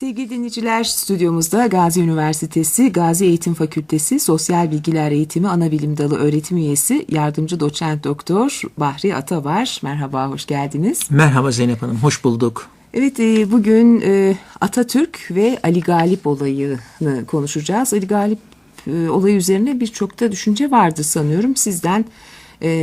Sevgili dinleyiciler, stüdyomuzda Gazi Üniversitesi Gazi Eğitim Fakültesi Sosyal Bilgiler Eğitimi Anabilim Dalı öğretim üyesi yardımcı doçent doktor Bahri Ata var. Merhaba, hoş geldiniz. Merhaba Zeynep Hanım, hoş bulduk. Evet, e, bugün e, Atatürk ve Ali Galip olayını konuşacağız. Ali Galip e, olayı üzerine birçok da düşünce vardı sanıyorum. Sizden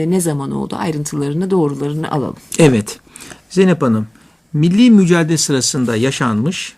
ne zaman oldu ayrıntılarını, doğrularını alalım. Evet, Zeynep Hanım, milli mücadele sırasında yaşanmış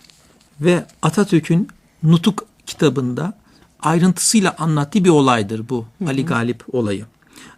ve Atatürk'ün Nutuk kitabında ayrıntısıyla anlattığı bir olaydır bu Ali Galip olayı.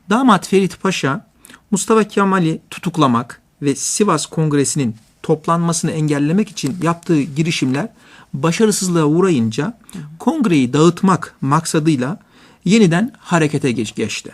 Damat Ferit Paşa Mustafa Kemal'i tutuklamak ve Sivas Kongresi'nin toplanmasını engellemek için yaptığı girişimler başarısızlığa uğrayınca kongreyi dağıtmak maksadıyla yeniden harekete geç geçti.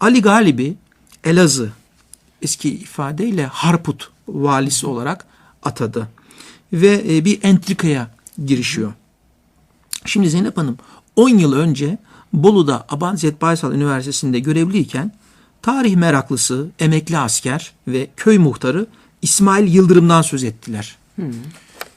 Ali Galip'i Elazığ eski ifadeyle Harput valisi olarak atadı ve e, bir entrikaya girişiyor. Şimdi Zeynep Hanım 10 yıl önce Bolu'da Abanzet Baysal Üniversitesi'nde görevliyken tarih meraklısı, emekli asker ve köy muhtarı İsmail Yıldırım'dan söz ettiler.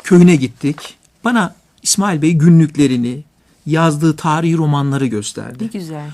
Köyüne gittik. Bana İsmail Bey günlüklerini, yazdığı tarihi romanları gösterdi. Ne güzel.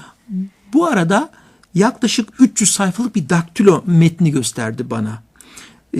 Bu arada yaklaşık 300 sayfalık bir daktilo metni gösterdi bana. Ee,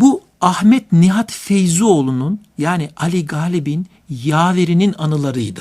bu Ahmet Nihat Feyzioğlu'nun yani Ali Galip'in yaverinin anılarıydı.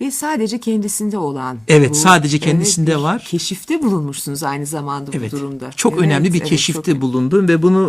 Ve sadece kendisinde olan. Evet, sadece kendisinde bir var. Keşifte bulunmuşsunuz aynı zamanda Evet. bu durumda. Çok Evet, önemli bir evet, keşifte çok- bulundum ve bunu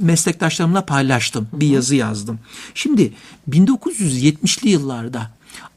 e, meslektaşlarımla paylaştım. Bir yazı yazdım. Şimdi 1970'li yıllarda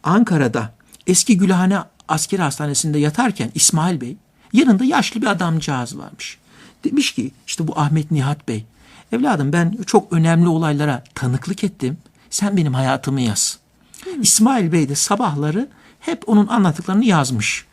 Ankara'da eski Gülhane Askeri Hastanesi'nde yatarken İsmail Bey yanında yaşlı bir adamcağız varmış. Demiş ki işte bu Ahmet Nihat Bey. Evladım ben çok önemli olaylara tanıklık ettim. Sen benim hayatımı yaz. İsmail Bey de sabahları hep onun anlattıklarını yazmış.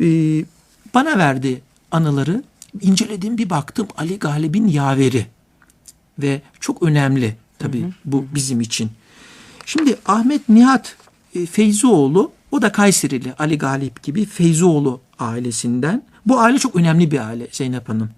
Ee, bana verdi anıları. İnceledim bir baktım Ali Galip'in yaveri. Ve çok önemli tabii bu bizim için. Şimdi Ahmet Nihat e, Feyzioğlu o da Kayserili Ali Galip gibi Feyzioğlu ailesinden. Bu aile çok önemli bir aile Zeynep Hanım.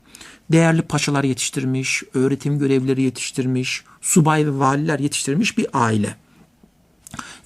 Değerli paşalar yetiştirmiş, öğretim görevlileri yetiştirmiş, subay ve valiler yetiştirmiş bir aile.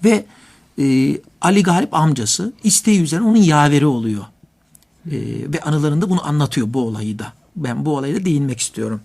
Ve e, Ali Galip amcası isteği üzerine onun yaveri oluyor. E, ve anılarında bunu anlatıyor bu olayı da. Ben bu olaya da değinmek istiyorum.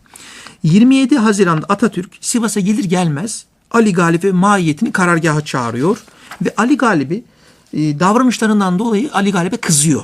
27 Haziran'da Atatürk Sivas'a gelir gelmez Ali Galip ve mahiyetini karargaha çağırıyor. Ve Ali Galip'i e, davranışlarından dolayı Ali Galip'e kızıyor.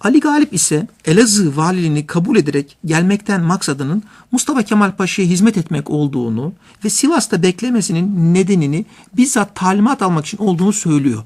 Ali Galip ise Elazığ valiliğini kabul ederek gelmekten maksadının Mustafa Kemal Paşa'ya hizmet etmek olduğunu ve Sivas'ta beklemesinin nedenini bizzat talimat almak için olduğunu söylüyor.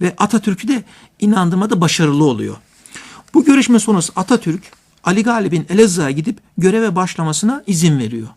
Ve Atatürk'ü de inandırmada başarılı oluyor. Bu görüşme sonrası Atatürk Ali Galip'in Elazığ'a gidip göreve başlamasına izin veriyor.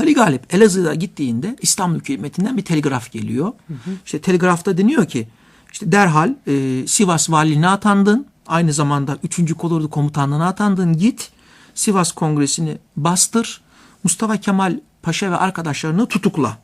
Ali Galip Elazığ'a gittiğinde İstanbul hükümetinden bir telgraf geliyor. İşte telgrafta deniyor ki işte derhal e, Sivas valiliğine atandın. Aynı zamanda 3. Kolordu komutanlığına atandın. Git Sivas Kongresi'ni bastır. Mustafa Kemal Paşa ve arkadaşlarını tutukla.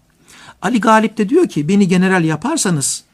Ali Galip de diyor ki beni general yaparsanız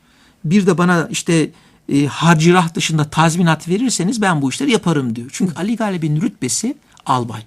bir de bana işte e, harcırah dışında tazminat verirseniz ben bu işleri yaparım diyor. Çünkü Ali Galip'in rütbesi albay.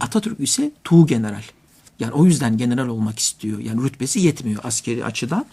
Atatürk ise tuğ general. Yani o yüzden general olmak istiyor. Yani rütbesi yetmiyor askeri açıdan.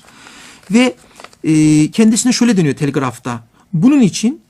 Ve e, kendisine şöyle deniyor telgrafta. Bunun için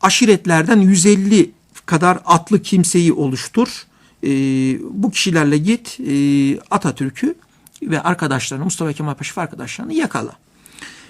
aşiretlerden 150 kadar atlı kimseyi oluştur. E, bu kişilerle git e, Atatürk'ü ve arkadaşlarını Mustafa Kemal Paşa arkadaşlarını yakala.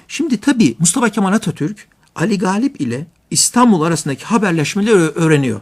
Şimdi tabii Mustafa Kemal Atatürk Ali Galip ile İstanbul arasındaki haberleşmeleri öğreniyor.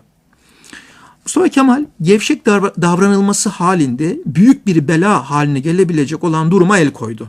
Mustafa Kemal gevşek davra- davranılması halinde büyük bir bela haline gelebilecek olan duruma el koydu.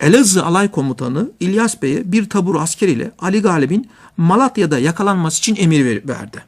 Elazığ Alay Komutanı İlyas Bey'e bir tabur asker ile Ali Galip'in Malatya'da yakalanması için emir ver- verdi.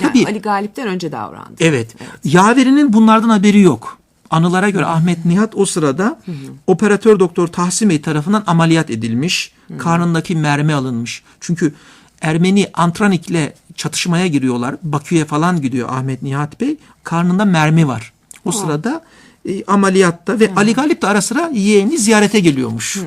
Yani Tabii Ali Galip'ten önce davrandı. Evet. Yaverinin bunlardan haberi yok. Anılara göre Ahmet Nihat o sırada operatör doktor Tahsin Bey tarafından ameliyat edilmiş. Karnındaki mermi alınmış. Çünkü Ermeni Antranik'le çatışmaya giriyorlar. Bakü'ye falan gidiyor Ahmet Nihat Bey. Karnında mermi var. O sırada e, ameliyatta ve Ali Galip de ara sıra yeğeni ziyarete geliyormuş.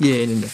Yeğenini.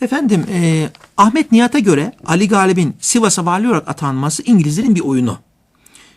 Efendim e, Ahmet Nihat'a göre Ali Galip'in Sivas'a vali olarak atanması İngilizlerin bir oyunu.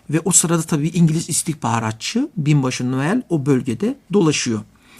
Ve o sırada tabii İngiliz istihbaratçı Binbaşı Noel o bölgede dolaşıyor.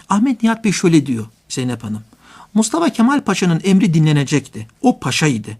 Ahmet Nihat Bey şöyle diyor Zeynep Hanım. Mustafa Kemal Paşa'nın emri dinlenecekti. O paşaydı.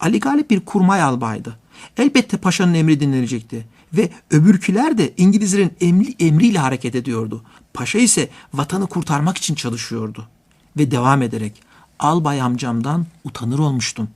Ali Galip bir kurmay albaydı. Elbette paşanın emri dinlenecekti. Ve öbürküler de İngilizlerin emri, emriyle hareket ediyordu. Paşa ise vatanı kurtarmak için çalışıyordu. Ve devam ederek albay amcamdan utanır olmuştum.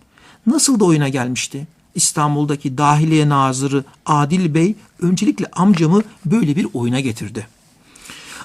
Nasıl da oyuna gelmişti? İstanbul'daki Dahiliye Nazırı Adil Bey öncelikle amcamı böyle bir oyuna getirdi.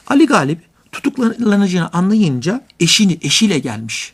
Ali Galip tutuklanacağını anlayınca eşini eşiyle gelmiş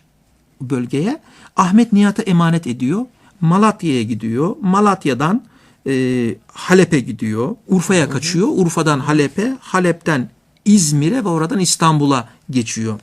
bölgeye. Ahmet Nihat'a emanet ediyor. Malatya'ya gidiyor. Malatya'dan e, Halep'e gidiyor. Urfa'ya kaçıyor. Urfa'dan Halep'e, Halep'ten İzmir'e ve oradan İstanbul'a geçiyor.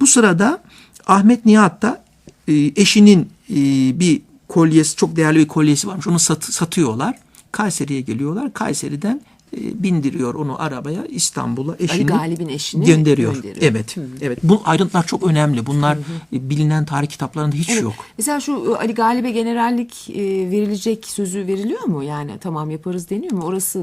Bu sırada Ahmet Nihat da e, eşinin e, bir kolyesi, çok değerli bir kolyesi varmış. Onu sat- satıyorlar. Kayseri'ye geliyorlar. Kayseri'den bindiriyor onu arabaya İstanbul'a eşini Galip'in eşini gönderiyor. gönderiyor. Evet. Evet. Bu ayrıntılar çok önemli. Bunlar e, bilinen tarih kitaplarında hiç yok. Mesela şu e, Ali Galip'e generallik e, verilecek sözü veriliyor mu? Yani tamam yaparız deniyor mu? Orası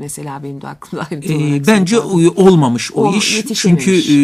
mesela benim de aklımda ayrıntı Ee, bence o- olmamış o Ol- iş. Çünkü e,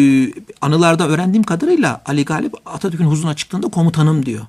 anılarda öğrendiğim kadarıyla Ali Galip Atatürk'ün huzuruna çıktığında komutanım diyor.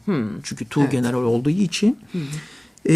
Çünkü Tuğ General olduğu için. Ee,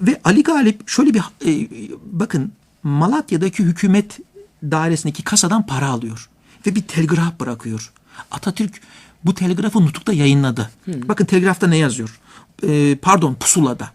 ve Ali Galip şöyle bir e, bakın Malatya'daki hükümet dairesindeki kasadan para alıyor ve bir telgraf bırakıyor. Atatürk bu telgrafı nutukta yayınladı. Bakın telgrafta ne yazıyor? Ee, pardon pusulada.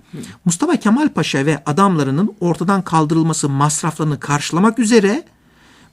Mustafa Kemal Paşa ve adamlarının ortadan kaldırılması masraflarını karşılamak üzere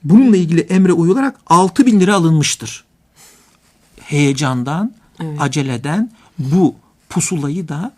bununla ilgili emre uyularak 6 bin lira alınmıştır. Heyecandan, aceleden bu pusulayı da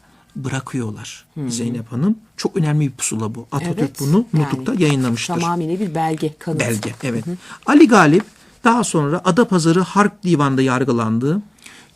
bırakıyorlar Zeynep Hanım. Çok önemli bir pusula bu. Atatürk Evet, bunu yani nutukta yayınlamıştır. Tamamıyla bir belge, kanıt. Belge, evet. Ali Galip daha sonra Adapazarı Harp Divanı'nda yargılandı.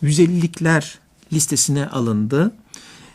150'likler listesine alındı.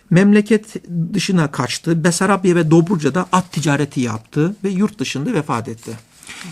Memleket dışına kaçtı. Besarabya ve Dobruca'da at ticareti yaptı ve yurt dışında vefat etti.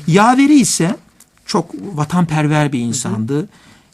Yaveri ise çok vatanperver bir insandı.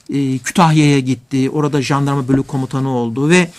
Ee, Kütahya'ya gitti. Orada jandarma bölük komutanı oldu ve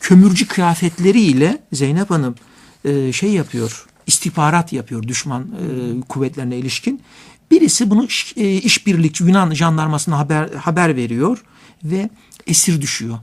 kömürcü kıyafetleriyle Zeynep Hanım e, şey yapıyor. istihbarat yapıyor düşman e, kuvvetlerine ilişkin. Birisi bunu iş- e, işbirlikçi Yunan jandarmasına haber haber veriyor ve esir düşüyor.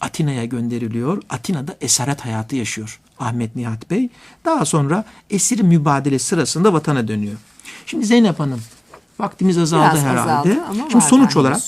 Atina'ya gönderiliyor. Atina'da esaret hayatı yaşıyor Ahmet Nihat Bey. Daha sonra esir mübadele sırasında vatana dönüyor. Şimdi Zeynep Hanım vaktimiz azaldı Biraz herhalde. azaldı Şimdi sonuç olarak.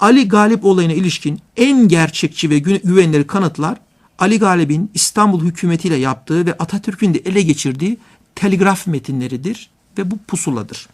Ali Galip olayına ilişkin en gerçekçi ve gü- güvenilir kanıtlar Ali Galip'in İstanbul hükümetiyle yaptığı ve Atatürk'ün de ele geçirdiği telgraf metinleridir ve bu pusuladır.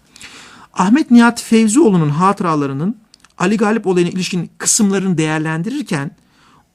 Ahmet Nihat Fevzioğlu'nun hatıralarının Ali Galip olayına ilişkin kısımlarını değerlendirirken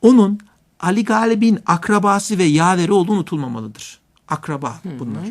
onun Ali Galip'in akrabası ve yaveri olduğu unutulmamalıdır. Akraba bunlar.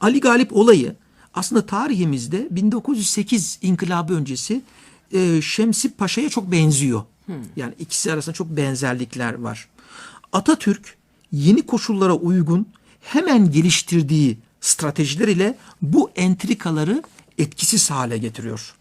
Ali Galip olayı aslında tarihimizde 1908 inkılabı öncesi e, Şemsi Paşa'ya çok benziyor. Yani ikisi arasında çok benzerlikler var. Atatürk yeni koşullara uygun hemen geliştirdiği stratejiler ile bu entrikaları etkisiz hale getiriyor.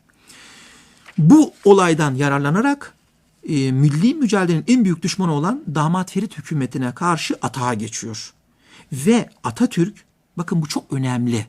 Bu olaydan yararlanarak e, milli mücadelenin en büyük düşmanı olan Damat Ferit hükümetine karşı atağa geçiyor. Ve Atatürk bakın bu çok önemli.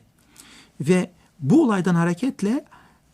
Ve bu olaydan hareketle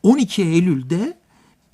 12 Eylül'de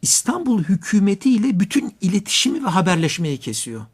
İstanbul hükümetiyle bütün iletişimi ve haberleşmeyi kesiyor.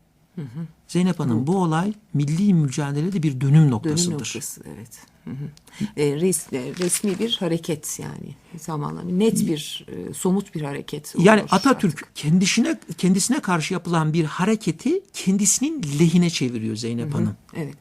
Zeynep Hanım bu olay milli mücadelede bir dönüm Dönüm noktasıdır. noktası evet. Hı hı. E, res- e, resmi bir hareket yani zamanla net bir e, somut bir hareket. Yani Atatürk artık. kendisine kendisine karşı yapılan bir hareketi kendisinin lehine çeviriyor Zeynep Hanım. Evet.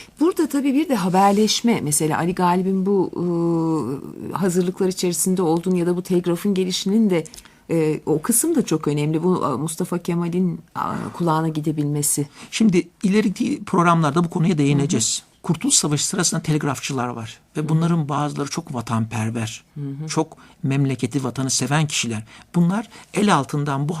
Burada tabii bir de haberleşme mesela Ali Galip'in bu e, hazırlıklar içerisinde olduğunu ya da bu telgrafın gelişinin de e, o kısım da çok önemli. Bu e, Mustafa Kemal'in e, kulağına gidebilmesi. Şimdi ileriki programlarda bu konuya değineceğiz. Kurtuluş Savaşı sırasında telgrafçılar var ve bunların bazıları çok vatanperver, çok memleketi, vatanı seven kişiler. Bunlar el altından bu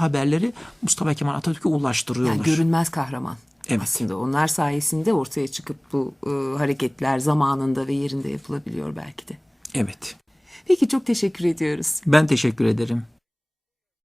haberleri Mustafa Kemal Atatürk'e ulaştırıyorlar. Yani görünmez kahraman. Evet. Aslında onlar sayesinde ortaya çıkıp bu e, hareketler zamanında ve yerinde yapılabiliyor belki de. Evet. Peki çok teşekkür ediyoruz. Ben teşekkür ederim.